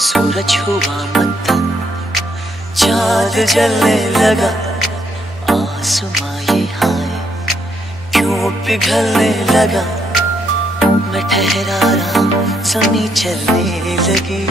सूरज हुआ मत्तम चाँद जलने लगा आसमां ये हाय, क्यों पिघलने लगा? मैं ठहरा रहा समी चलने लगी।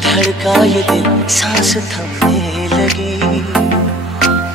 धड़का ये दिल, सांस थमने लगी।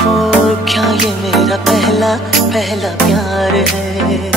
ओ, क्या ये मेरा पहला पहला प्यार है?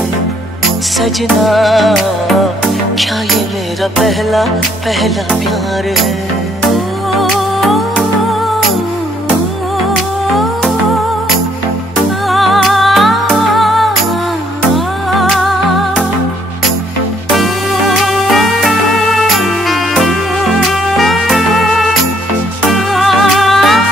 सजना। क्या ये मेरा पहला पहला प्यार है।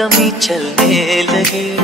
जमी चलने लगी।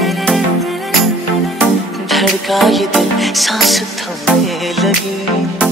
धड़का ये दिल सांस थमने लगी।